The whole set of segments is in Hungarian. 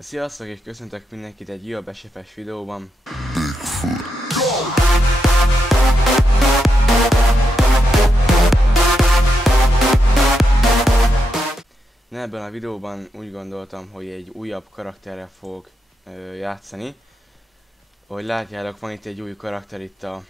Sziasztok és köszöntök mindenkit egy újabb SFS videóban. Na, ebben a videóban úgy gondoltam, hogy egy újabb karakterrel fogok ö, játszani. Ahogy látjátok, van itt egy új karakter itt a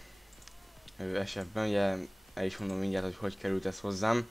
SF-ben, ugye el is mondom mindjárt, hogy hogy került ez hozzám.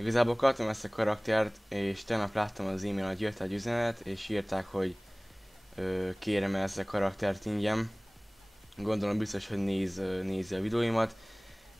Igazából akartam ezt a karaktert, és tegnap láttam az e-mail, hogy jött egy üzenet, és írták, hogy ö, kérem ezt a karaktert ingyen. Gondolom biztos, hogy néz, nézi a videóimat.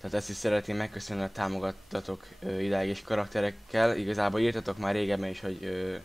Tehát ezt is szeretném megköszönni, hogy támogattatok idáig is karakterekkel. Igazából írtatok már régebben is, hogy ö,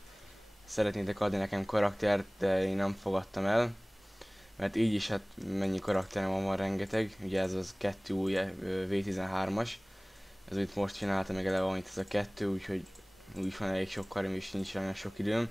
szeretnétek adni nekem karaktert, de én nem fogadtam el. Mert így is hát mennyi karakterem van, van rengeteg. Ugye ez az kettő új V13-as ez itt most csináltam meg eleve amit ez a kettő, úgyhogy úgy van elég sok karim és nincs olyan sok időm.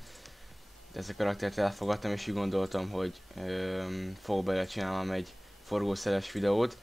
De ezt a karaktert elfogadtam és úgy gondoltam, hogy öm, fogok bele csinálnom egy forgószeles videót.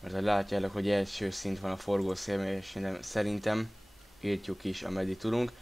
Mert ha látjátok, hogy első szint van a forgószélben, és szerintem írtjuk is, ameddig tudunk.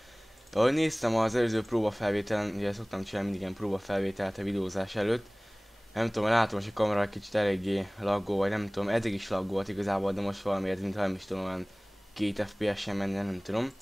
Ahogy néztem az előző próbafelvételen, ugye szoktam csinálni mindig ilyen próbafelvételt a videózás előtt, nem tudom, látom, hogy a kamera kicsit eléggé laggó, vagy nem tudom, eddig is laggolt igazából, de most valamiért, mintha nem is tudom, olyan két FPS-en menne, nem tudom.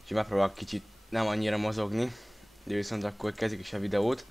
Úgyhogy megpróbálok kicsit nem annyira mozogni, de viszont akkor kezdjük is a videót.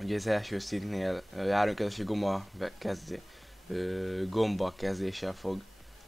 Ugye az első szintnél járunk, ez a gomba, kezdé, gomba kezdéssel fog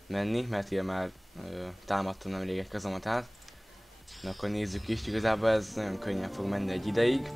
menni, mert ilyen már ö, támadtam nemrég egy kazamatát. Na akkor nézzük is, igazából ez nagyon könnyen fog menni egy ideig,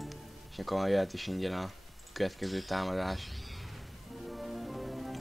és akkor már jöhet is ingyen a következő támadás.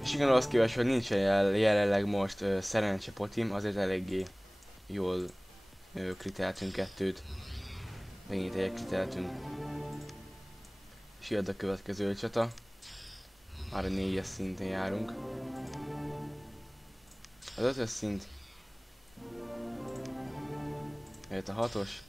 És igen, az kíváncsi, hogy nincsen jel, jelenleg most ö, szerencse potim, azért eléggé jól ö, kriteltünk kettőt. Megint egy kriteltünk. És jött a következő csata. Már a négyes szinten járunk. Az ötös szint. Jött a hatos.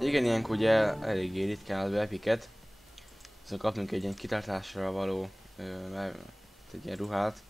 Igen, ilyenkor ugye eléggé ritkán az epiket. Szóval kaptunk egy ilyen kitartásra való ö, egy ilyen ruhát.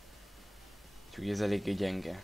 Csak ez eléggé gyenge.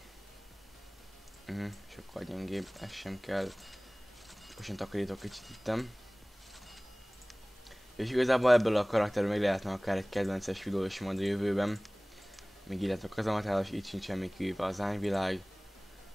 Uh -huh, sokkal gyengébb, ez sem kell. Most takarítok kicsit ittem. És igazából ebből a karakterből meg lehetne akár egy kedvences videó is majd a jövőben. Még illetve a kazamatálás, itt sincs semmi kívül az ányvilág.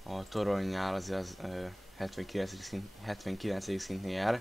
A toronynál az, az ö, 79. Szint, 79. szintnél jár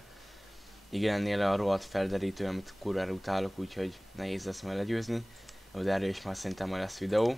igen, ennél a rohadt felderítő, amit kurvára utálok, úgyhogy nehéz lesz majd legyőzni. De erről is már szerintem majd lesz videó.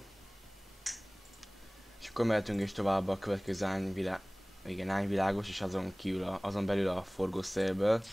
És akkor mehetünk is tovább a következő ányvilá... igen, ányvilágos, és azon, kívül a, azon belül a forgószélből.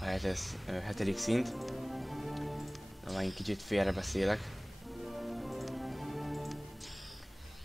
A hetes, hetedik szint. Na, már kicsit félre beszélek.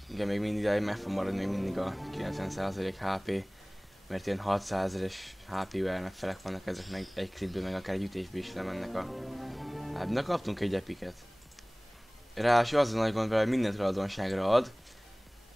Igen, még mindig meg fog maradni még mindig a 90% HP mert ilyen 600 es HP-vel felek vannak ezek meg egy klipből, meg akár egy ütésből is lemennek a lábnak. Kaptunk egy epiket. Ráadásul az a nagy gond vele, hogy minden tulajdonságra ad.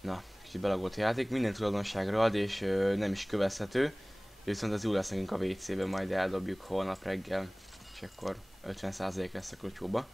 Na, kicsit belagolt a játék, minden tulajdonságra ad, és ö, nem is kövezhető. Viszont az jó lesz nekünk a WC-ben, majd eldobjuk holnap reggel, és akkor 50% lesz a klotyóba.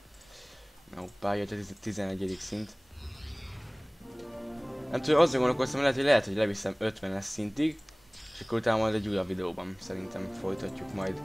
Na, hoppá, jött a 11. szint. Nem tudom, azon gondolkoztam, lehet, hogy lehet, hogy leviszem 50-es szintig, és akkor utána majd egy újabb videóban szerintem folytatjuk majd.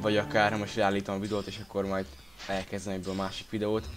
Vagy akár most leállítom a videót, és akkor majd elkezdem egyből a másik videót.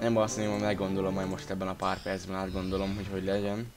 Nem azt mondom, meggondolom majd most ebben a pár percben átgondolom, hogy hogy legyen.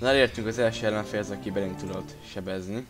Na elértünk az első ellenfélhez, aki belénk tudott sebezni.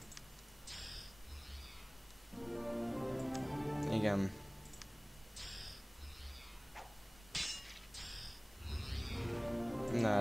Igen.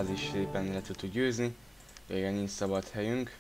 Na, ez is szépen le tudtuk győzni. Igen, nincs szabad helyünk.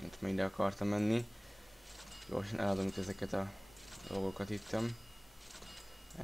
Mint majd ide akartam menni. Gyorsan eladom itt ezeket a dolgokat ittem.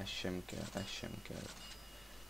Ez sem kell, ez sem kell.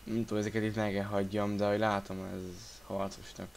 Nem tudom, ezeket itt meg hagyjam, de ahogy látom, ez harcosnak.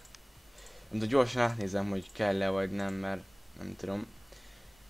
Nem tudom, gyorsan átnézem, hogy kell-e vagy nem, mert nem tudom.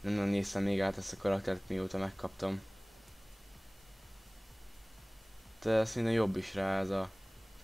Nem nagyon néztem még át ezt a karaktert, mióta megkaptam. De szerintem jobb is rá ez a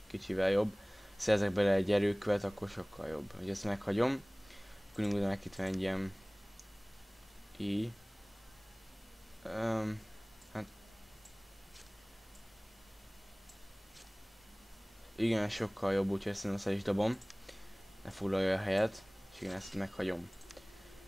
kicsivel jobb. Szerzek bele egy erőkövet, akkor sokkal jobb. Hogy ezt meghagyom. Különbözőnek itt van egy ilyen i. Um, hát igen, sokkal jobb, úgyhogy ezt azt is dobom. ne foglalja a helyet, és én ezt meghagyom.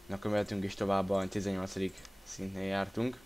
Na, mehetünk is tovább, a 18. szintnél jártunk.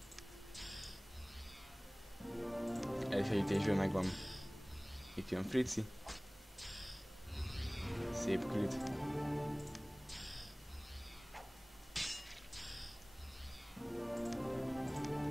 Elsegítésből megvan. Itt jön Frici. Szép krit.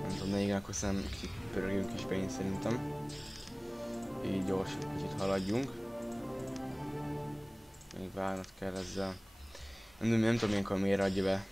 Nem tudom, akkor szerintem kicsit pörögjünk is pénzt szerintem. Így gyors, kicsit haladjunk. Még várnod kell ezzel. Nem, nem, nem tudom ilyenkor miért adja be.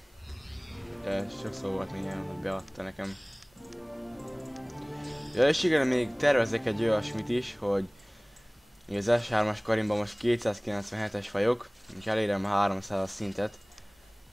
De sokszor volt még hogy beadta nekem. Ja, és igen, még tervezek egy olyasmit is, hogy az S3-as karimban most 297-es vagyok, és elérem a 300 szintet.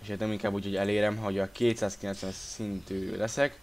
És hát nem inkább úgy, hogy elérem, hogy a 290 szintű leszek,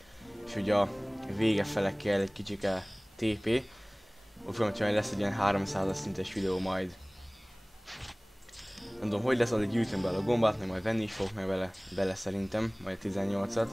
és ugye a vége fele kell egy kicsike TP. Úgy fogom, hogy lesz egy ilyen 300 szintes videó majd. Nem tudom, hogy lesz, addig gyűjtöm bele a gombát, meg majd venni is fogok meg vele, bele szerintem, majd 18-at.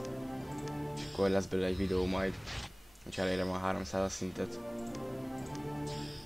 És akkor lesz belőle egy videó majd, és elérem a 300 szintet.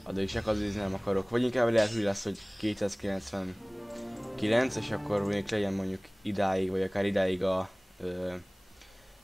Addig is az nem akarok. Vagy inkább lehet, hogy lesz, hogy 299, és akkor még legyen mondjuk idáig, vagy akár idáig a ö,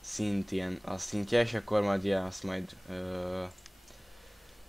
szint ilyen, a szintje, és akkor majd ilyen, azt majd ö,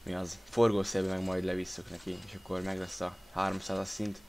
mi az, forgószélbe meg majd levisszük neki, és akkor meg lesz a 300 szint.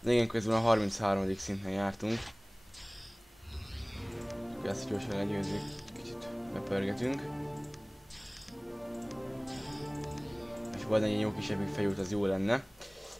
De igen, közben a 33. szinten jártunk. Ezt gyorsan legyőzzük, kicsit bepörgetünk. Van egy jó kis epic fegyót, az jó lenne.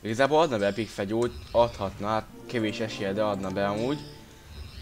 Igazából adna be epic fegyót, adhatna, hát kevés esélye, de adna be amúgy.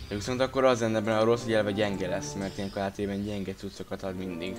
De viszont akkor az lenne benne a rossz, hogy elve gyenge lesz, mert ilyenkor általában gyenge cuccokat ad mindig.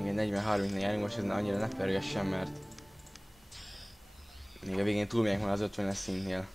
Igen, 40-30-nél járunk, most ez annyira ne pergessen, mert még a végén túlmegyek már az 50-es szintnél.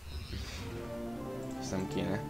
Ezt nem kéne.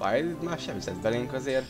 Wild már sem viszed belénk azért.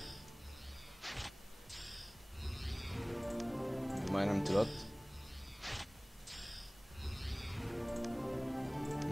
Majd nem tudott.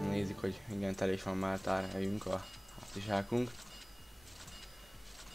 Nézzük, hogy igen, tel is van már tárhelyünk, a hátizsákunk.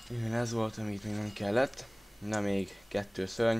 Igen, ez volt, amit még nem kellett. Na még kettő szörny.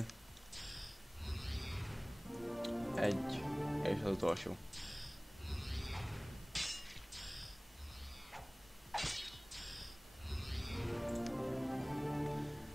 Egy, és az utolsó.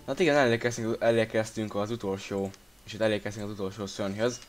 Hát igen, elérkeztünk, elérkeztünk az utolsó, és itt elérkeztünk az utolsó szörnyhöz.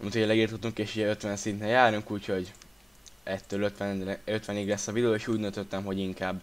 Amit ugye leírtottunk, és ugye 50 szinten járunk, úgyhogy ettől 50, 50-ig lesz a videó, és úgy döntöttem, hogy inkább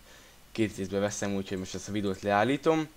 két részbe veszem, úgyhogy most ezt a videót leállítom.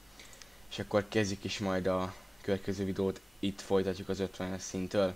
És akkor kezdjük is majd a következő videót, itt folytatjuk az 50 szintől.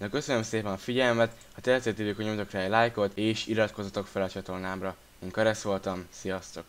Na köszönöm szépen a figyelmet, ha tetszett hogy nyomjatok rá egy lájkot, és iratkozzatok fel a csatornámra. Én Karesz voltam, sziasztok!